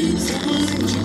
Jesus.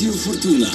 Rádio Fortuna.